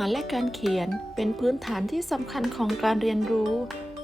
านและการเขียนเป็นพื้นฐานที่สำคัญของการเรียนรู้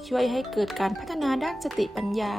ช่วยให้เกิดการพัฒนาด้านสติปัญญา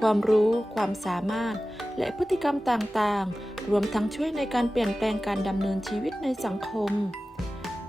ความรู้ ความสามารถ และพฤติกรรมต่างๆ รวมทั้งช่วยในการเปลี่ยนแปลงการดำเนินชีวิตในสังคม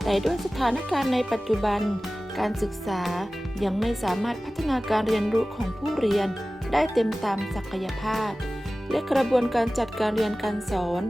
แต่ด้วยสถานการณ์ในปัจจุบัน การศึกษายังไม่สามารถพัฒนาการเรียนรู้ของผู้เรียนได้เต็มตามศักยภาพ และกระบวนการจัดการเรียนการสอน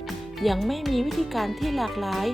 ยังไม่มีวิธีการที่หลากหลาย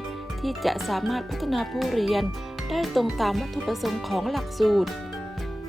ที่จะสามารถพัฒนาผู้เรียนได้ตรงตามวัตถุประสงค์ของหลักสูตร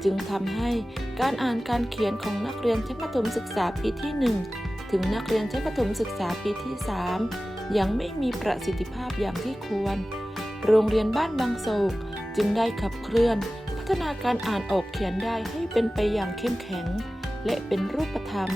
จึงทำให้การอ่านการเขียนของนักเรียนชั้นประถมศึกษาปีที่ 1 ถึงนักเรียนชั้นประถมศึกษาปีที่ 3 ยังไม่มีประสิทธิภาพอย่างที่ควร โรงเรียนบ้านบางโศกจึงได้ขับเคลื่อน พัฒนาการอ่านออกเขียนได้ให้เป็นไปอย่างเข้มแข็ง และเป็นรูปธรรม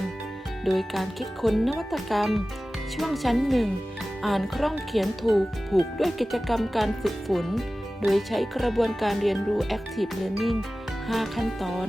โดยการคิดค้นนวัตกรรม ช่วงชั้นหนึ่ง อ่านคล่องเขียนถูกผูกด้วยกิจกรรมการฝึกฝน โดยใช้กระบวนการเรียนรู้ Active Learning 5 ขั้นตอน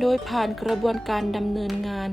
โดยผ่านกระบวนการดำเนินงาน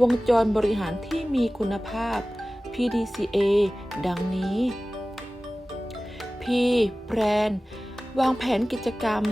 วงจรบริหารที่มีคุณภาพ PDCA ดังนี้ P Plan วางแผนกิจกรรม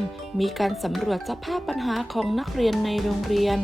มีการสำรวจสภาพปัญหาของนักเรียนในโรงเรียน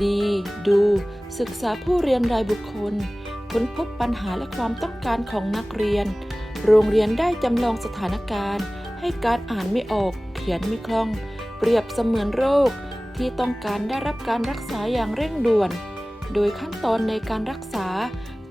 D ดู ศึกษาผู้เรียนรายบุคคล ค้นพบปัญหาและความต้องการของนักเรียน โรงเรียนได้จำลองสถานการณ์ ให้การอ่านไม่ออก เขียนไม่คล่อง เปรียบเสมือนโรค ที่ต้องการได้รับการรักษาอย่างเร่งด่วน โดยขั้นตอนในการรักษา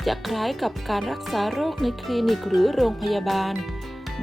จะคล้ายกับการรักษาโรคในคลินิกหรือโรงพยาบาล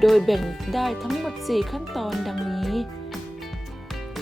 โดยแบ่งได้ทั้งหมด 4 ขั้นตอนดังนี้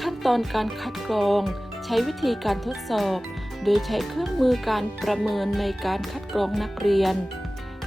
ขั้นตอนการคัดกรอง ใช้วิธีการทดสอบ โดยใช้เครื่องมือการประเมินในการคัดกรองนักเรียน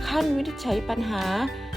ขั้นวินิจฉัยปัญหา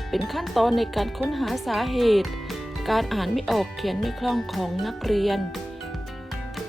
เป็นขั้นตอนในการค้นหาสาเหตุ การอ่านไม่ออกเขียนไม่คล่องของนักเรียน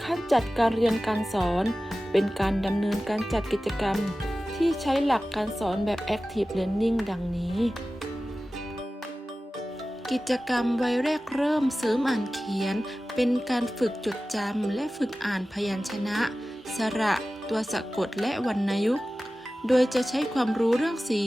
ขั้นจัดการเรียนการสอน เป็นการดำเนินการจัดกิจกรรม ที่ใช้หลักการสอนแบบ Active Learning ดังนี้ กิจกรรมวัยแรกเริ่มเสริมอ่านเขียน เป็นการฝึกจดจำและฝึกอ่านพยัญชนะ สระ ตัวสะกดและวรรณยุกต์ โดยจะใช้ความรู้เรื่องสี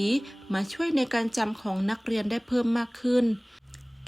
มาช่วยในการจำของนักเรียนได้เพิ่มมากขึ้น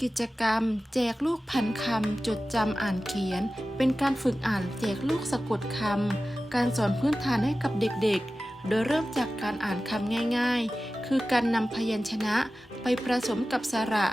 กิจกรรม แจกลูกพันคำจดจำอ่านเขียน เป็นการฝึกอ่านแจกลูกสะกดคำการสอนพื้นฐานให้กับเด็กๆโดยเริ่มจากการอ่านคำง่ายๆ คือการนำพยัญชนะไปผสมกับสระ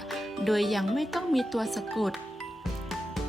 โดยยังไม่ต้องมีตัวสะกด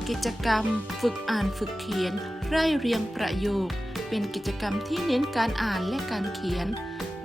กิจกรรม ฝึกอ่านฝึกเขียน ไร่เรียงประโยค เป็นกิจกรรมที่เน้นการอ่านและการเขียน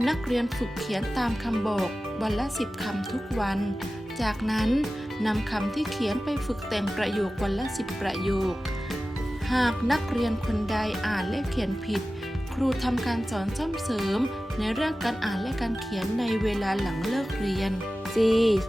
นักเรียนฝึกเขียนตามคำบอก วันละสิบคำทุกวัน จากนั้นนำคำที่เขียนไปฝึกแต่งประโยควันละสิบประโยค หากนักเรียนคนใดอ่านและเขียนผิด ครูทำการสอนซ่อมเสริม ในเรื่องการอ่านและการเขียนในเวลาหลังเลิกเรียน C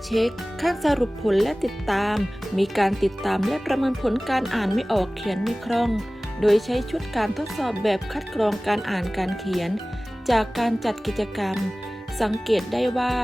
เช็คขั้นสรุปผลและติดตาม มีการติดตามและประเมินผลการอ่านไม่ออกเขียนไม่คล่อง โดยใช้ชุดการทดสอบแบบคัดกรองการอ่านการเขียน จากการจัดกิจกรรม สังเกตได้ว่า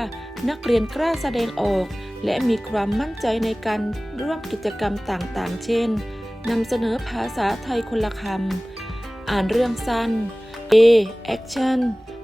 นักเรียนกล้าแสดงออก และมีความมั่นใจในการร่วมกิจกรรมต่างๆ เช่นนำเสนอภาษาไทยคนละคำ อ่านเรื่องสั้น A Action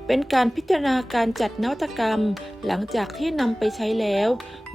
เป็นการพิจารณาการจัดนวัตกรรม หลังจากที่นำไปใช้แล้ว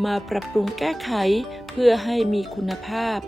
มาปรับปรุงแก้ไข เพื่อให้มีคุณภาพ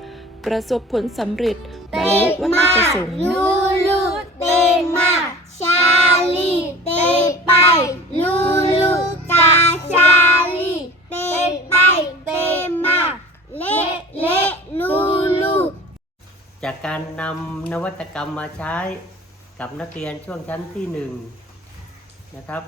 ประสบผลสำเร็จบรรลุวัตถุประสงค์ลูลูเตมาชาลีเตไปลูลูกาชาลีเตไปเตมาเละเละลูลูจากการนำนวัตกรรมมาใช้ กับนักเรียนช่วงชั้นที่หนึ่งนะครับ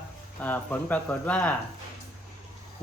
ผลปรากฏว่า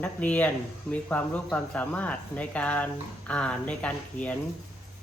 นักเรียนมีความรู้ความสามารถในการอ่านในการเขียน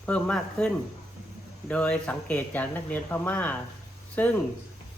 เพิ่มมากขึ้น โดยสังเกตจากนักเรียนพม่า ซึ่ง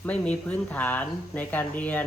ไม่มีพื้นฐานในการเรียน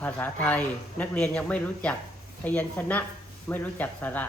ภาษาไทย นักเรียนยังไม่รู้จักพยัญชนะไม่รู้จักสระ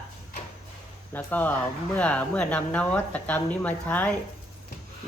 แล้วก็เมื่อเมื่อนำนวัตกรรมนี้มาใช้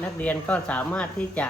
นักเรียนก็สามารถที่จะ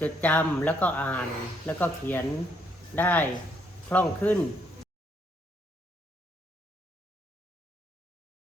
จดจำแล้วก็อ่านแล้วก็เขียนได้คล่องขึ้น